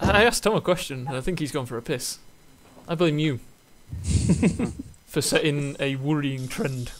I asked Tom a question, and I think he's gone for a piss. I blame you for setting a worrying trend.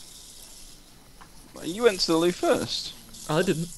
You went to the loo first. I didn't.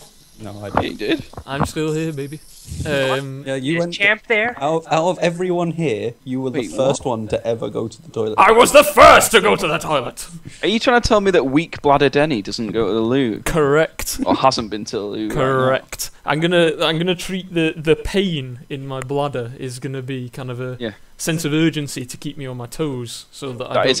No, I didn't. you did. I'm still here, baby. Um, Yeah, you Is went. Champ there? Out of, out of everyone here, you were Wait, the first one to ever go to the toilet. I was the first to go to the toilet. Are you trying to tell me that weak bladder Denny doesn't go to the loo Correct. or hasn't been to the loo? right? Correct. I'm gonna I'm gonna treat the the pain in my bladder is gonna be kind of a Yeah. sense of urgency to keep me on my toes, so that I That don't, is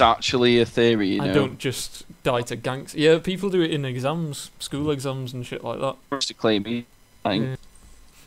actually a theory, you I know. don't just die to ganks. Yeah, people do it in exams, school exams and shit like that. Just to claim me. I think. Yeah.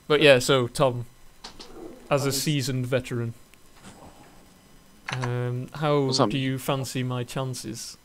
But yeah, so Tom, as a seasoned veteran, um, how do you fancy my chances?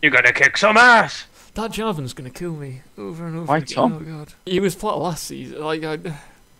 You're gonna kick some ass. That Jarvan's gonna kill me over and over Why, again. Tom? Oh god, he was plot last season. Like I,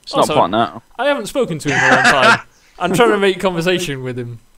It's Also- not plot now. I haven't spoken to him in a long time. I'm trying to make conversation with him.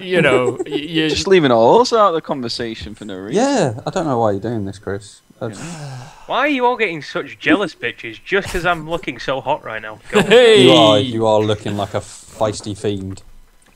You know, y- you, Just leaving all us out of the conversation for no reason. Yeah, I don't know why you're doing this, Chris. Why are you all getting such jealous bitches just because I'm looking so hot right now? Hey, You are you are looking like a feisty fiend,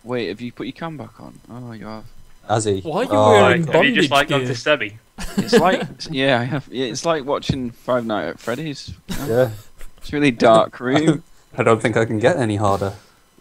Wait, have you put your cam back on? Oh, you have. as he. Why are you Oh, wearing Have you bondage just like gone gear? to Stubby? It's like, yeah, I have. Yeah, it's like watching Five Nights at Freddy's. Yeah, It's a really dark room. I don't think I can get any harder.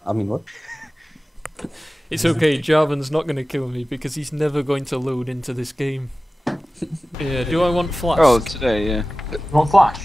I mean, what? It's okay, Jarvan's not going to kill me because he's never going to load into this game. Yeah, do I want flask? oh, today, yeah. You want flash?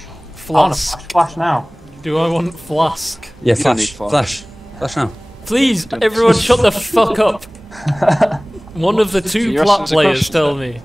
I want a flash, flash now. Do I want flask? Yeah, You flash, flash. flash, flash now. Please, Don't- everyone shut the fuck up. One of the two you're plat asking us a players tell then? me,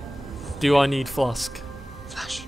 do I need flask? Flash.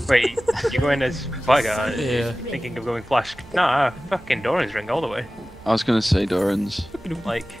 Wait, you're going as Veigar? Yeah. Thinking of going Flash? Nah, fucking Doran's ring all the way. I was gonna say Doran's. Like,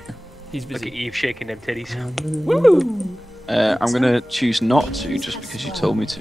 He's look at. Eve shaking them titties. Uh, I'm gonna choose not to just because you told me to.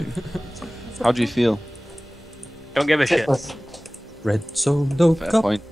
How do you feel? Don't give a shit. Titless. Red solo Fair cup. point.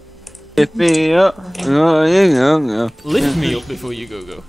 Lift me up. Oh, yeah, yeah, yeah. Lift me up before you go go.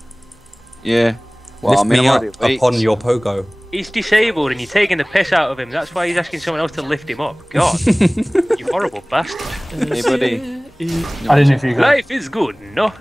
Yeah. Well, Lift I mean, me up upon your pogo. He's disabled and you're taking the piss out of him. That's why he's asking someone else to lift him up. God, you horrible bastard. Hey, buddy. I didn't know if you could. Life is good, no?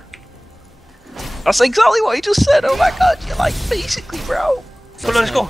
That's exactly what he just said. Oh my god, you're like basically, bro. Come on, let's go.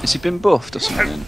Has he been buffed or something?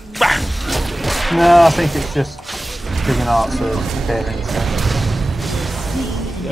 No, I think it's just Friggin' arts of appearing.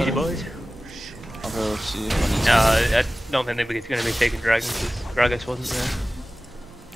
Easy boys. I'll go see if I need No, I don't think they're going to be taking dragons because Gragas wasn't there.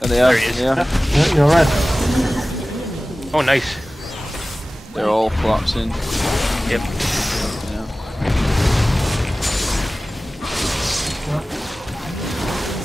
Oh, they are. There he is. Yeah. Yeah, You're red. Oh, nice. They're all collapsing. Yep.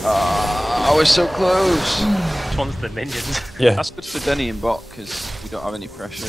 Ah, I was so close. This one's the minions. Yeah. That's good for Denny and Bot because we don't have any pressure.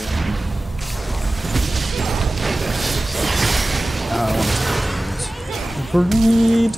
Breed.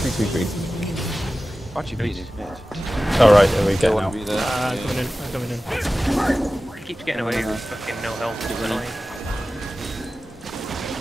Breed, breed, breed. Actually, beat it. Alright, there we go want now. there. Ah, I'm Yeah. coming in. I'm coming in. He keeps getting away with fucking no health. It's annoying.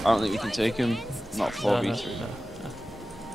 I don't think we can take him. Not No, no, 4v3. no.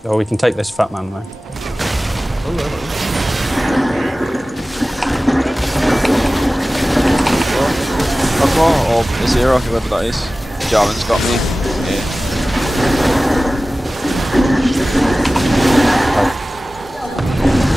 Oh, we can take this fat man though. Aqua or Zero, whoever that is. Jarvan's got me. Yeah.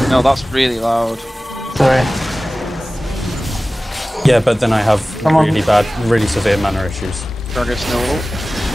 No, that's really loud. Sorry. Yeah, but then I have Come on. really bad, really severe mana issues. Gragas no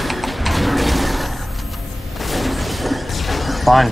Fine.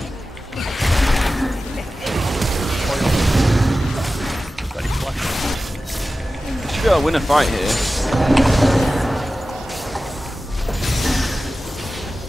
Should be able to win a fight here.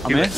I'm in.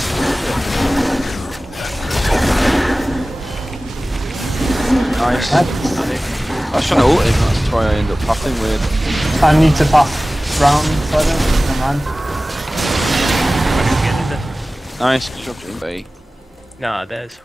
Nice. I was trying to ult him, that's why I end up passing weird. I need to pass round, don't. Never mind. Nice, shove it in B. Nah, there's.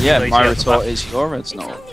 Yeah, my retort back. is your red's not.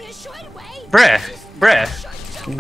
Bruh! Bruh!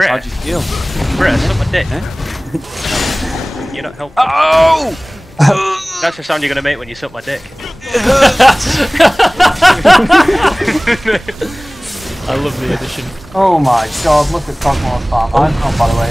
How'd you feel? Bruh, suck my dick. Eh? You're not helping. Oh! That's the sound you're gonna make when you suck my dick. I love the addition. Oh my god, look at Cosmo's farm. I'm not, by the way.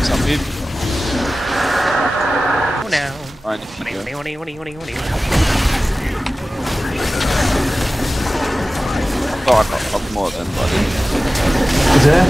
Is that move? Oh. Fine, if you go. Oh, I got a more then, but I didn't. Is there?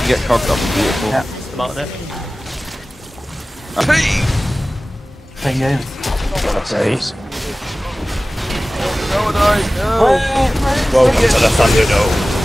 You get cogged up and beautiful. Yeah. About it. Hey! Same game. Saves. No, no, no! Welcome to the Thunderdome.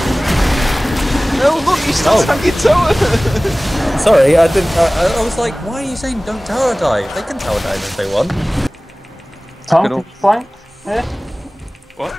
No, look, he's still Oh. tanking tower! Sorry, I didn't. I, I was like, why are you saying don't tower dive? They can tower dive if they want. Tom, Good flank? Yeah. What?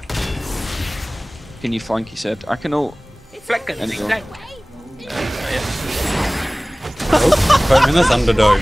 Can you flank, he said. I can ult. Flecken. Anyone. Fleck. Put him in the Thunderdome.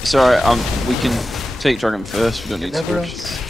It's alright, um, we can take Dragon first, we don't need to Never rush.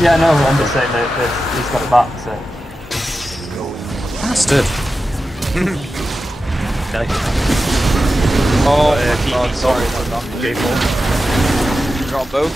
Yeah, no, I'm just saying that, that he's got it back, so. Bastard. Nice. Oh, Uh, my TP God, sorry. J4. Got both.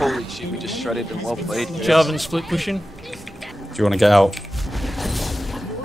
Holy shit, we just shredded and well played. Jarvan split pushing. Do you want to get out?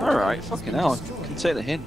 Alright, fucking hell, I can take the hint.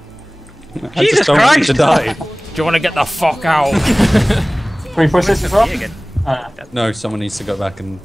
I Jesus just don't want you to die. Do you want to get the fuck out? Can we push this as well? Me again. Uh, No, someone needs to go back and.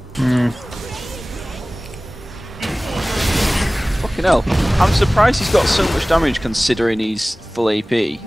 Fucking hell. I'm surprised he's got so much damage considering he's full AP. He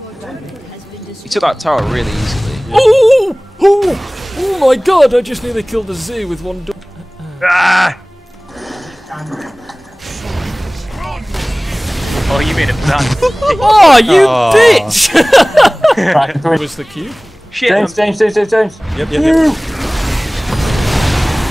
took that tower really easily. oh, oh, oh my god! I just nearly killed a Z with one. Do- Ah! Oh, you made a plan. oh, you Aw. bitch! right, was the cue? Shit. James, James, James, James, James. Yep, yep, yep.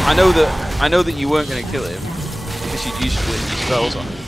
I know that I know that you weren't gonna kill him because you'd used to your spells on him.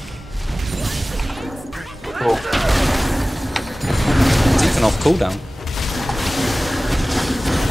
Cool. It's even off cooldown.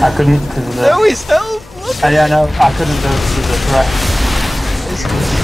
I couldn't because of the. No, his health! Look! Uh, yeah, no, I couldn't do it because of the threat.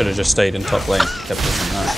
Should have just stayed in top lane. Kept pushing that.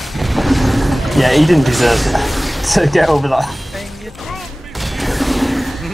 Yeah, he didn't deserve to, to get over that.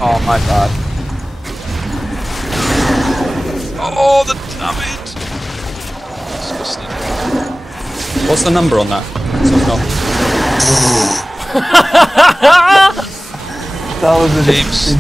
Oh, my bad. Oh, the damage! Disgusting. What's the number on that? Not. That was a James.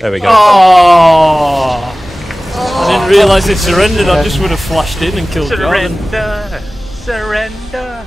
There we go. Oh! I didn't realise it surrendered. I just would have flashed in and killed. Surrender. Surrender.